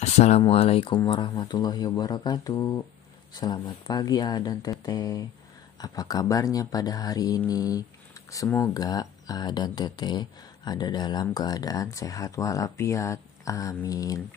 Assalamualaikum warahmatullahi wabarakatuh. Selamat pagi A dan Tete Apa kabarnya pada hari ini? Semoga A dan Tete ada dalam keadaan sehat walafiat. Amin.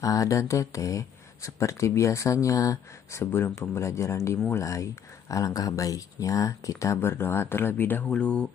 A dan Tete seperti biasanya sebelum pembelajaran dimulai Alangkah baiknya kita berdoa terlebih dahulu.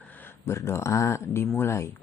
Berdoa dimulai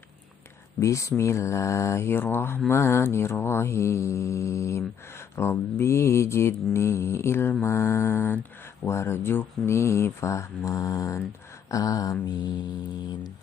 Bismillahirrahmanirrahim. Rabbi jidni ilman Warjukni fahman. Amin.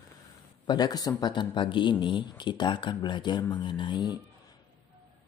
Pada kesempatan pagi ini kita akan belajar mengenai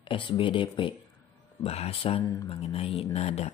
SBDP Bahasan mengenai nada.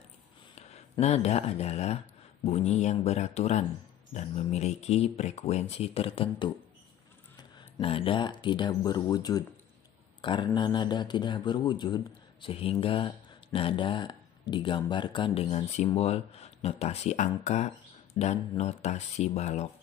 Nada adalah bunyi yang beraturan dan memiliki frekuensi tertentu nada tidak berwujud. Karena nada tidak berwujud, sehingga nada digambarkan dengan simbol notasi angka dan notasi balok.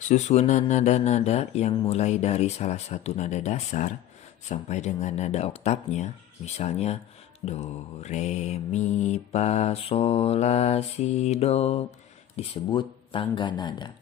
Susunan nada-nada yang mulai dari salah satu nada dasar sampai dengan nada oktavnya, misalnya do, re, mi, fa, sol, la, si, do, disebut tangga nada.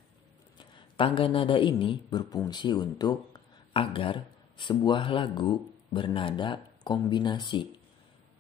Tangga nada ini berfungsi untuk agar sebuah lagu bernada kombinasi.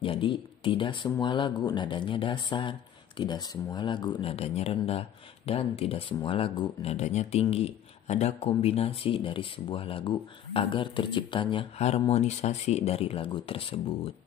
Jadi tidak semua lagu nadanya dasar, tidak semua lagu nadanya rendah, dan tidak semua lagu nadanya tinggi. Ada kombinasi dari sebuah lagu agar terciptanya harmonisasi dari lagu tersebut.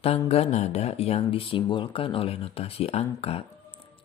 Tangga nada yang disimbolkan oleh notasi angka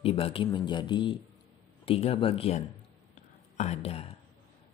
dibagi menjadi tiga bagian. Ada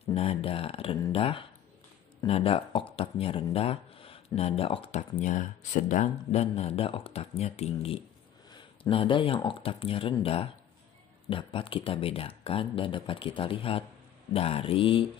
nada rendah, nada oktavnya rendah, nada oktavnya sedang, dan nada oktavnya tinggi. Nada yang oktavnya rendah dapat kita bedakan dan dapat kita lihat dari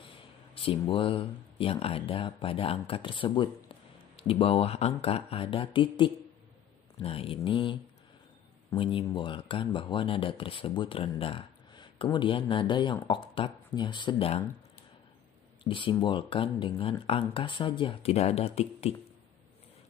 simbol yang ada pada angka tersebut. Di bawah angka ada titik. Nah, ini menyimbolkan bahwa nada tersebut rendah. Kemudian nada yang oktavnya sedang disimbolkan dengan angka saja, tidak ada tik-tik.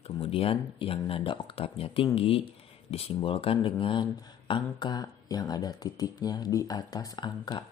Kemudian yang nada oktavnya tinggi disimbolkan dengan angka yang ada titiknya di atas angka.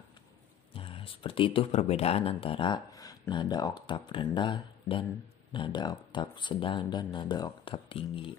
Nah, seperti itu perbedaan antara nada oktav rendah dan nada oktav sedang dan nada oktav tinggi.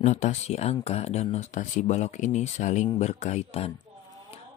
Notasi angka dan notasi balok ini saling berkaitan.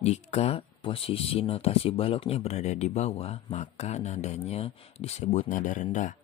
Jika posisi notasi baloknya berada di bawah, maka nadanya disebut nada rendah.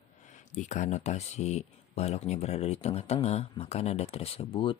Jika notasi baloknya berada di tengah-tengah, maka nada tersebut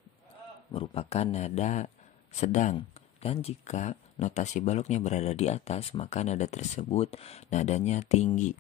merupakan nada sedang. Dan jika notasi baloknya berada di atas, maka nada tersebut nadanya tinggi.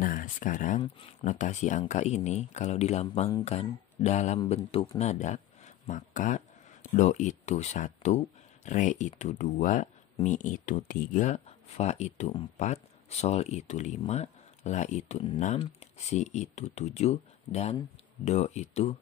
Nah, sekarang notasi angka ini kalau dilambangkan dalam bentuk nada, maka do itu satu, Re itu dua, Mi itu tiga, Fa itu empat, Sol itu lima, La itu enam, Si itu tujuh, dan Do itu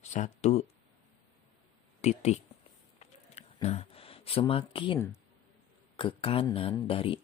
satu titik. Nah, semakin ke kanan dari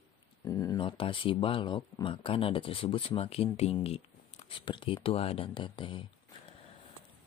notasi balok, maka nada tersebut semakin tinggi. Seperti itu A dan Tete.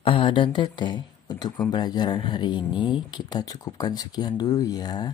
A dan Tete untuk pembelajaran hari ini kita cukupkan sekian dulu ya.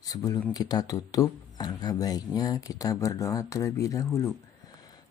Sebelum kita tutup, alangkah baiknya kita berdoa terlebih dahulu.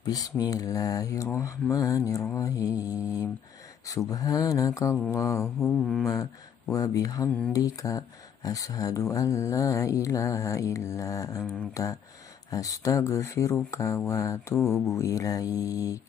Bismillahirrahmanirrahim. Subhanakallahumma wa bihamdika ashadu an la ilaha illa anta astaghfiruka wa atubu ilaik.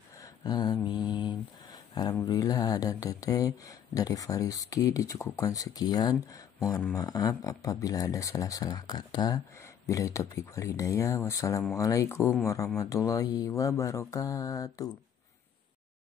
Amin. Alhamdulillah dan Tete dari Fariski dicukupkan sekian. Mohon maaf apabila ada salah-salah kata. Bila itu wal hidayah. Wassalamualaikum warahmatullahi wabarakatuh.